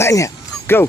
Lanya, go.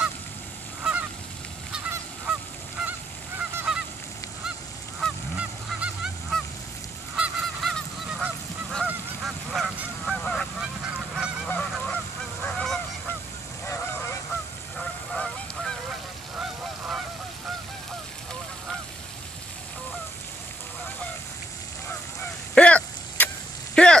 Here!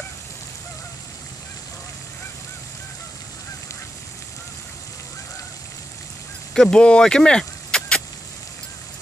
Good boy, come here.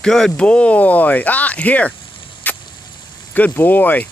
Good boy. Ah, here. Good boy.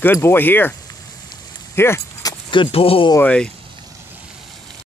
Good boy, here. Here. Good boy.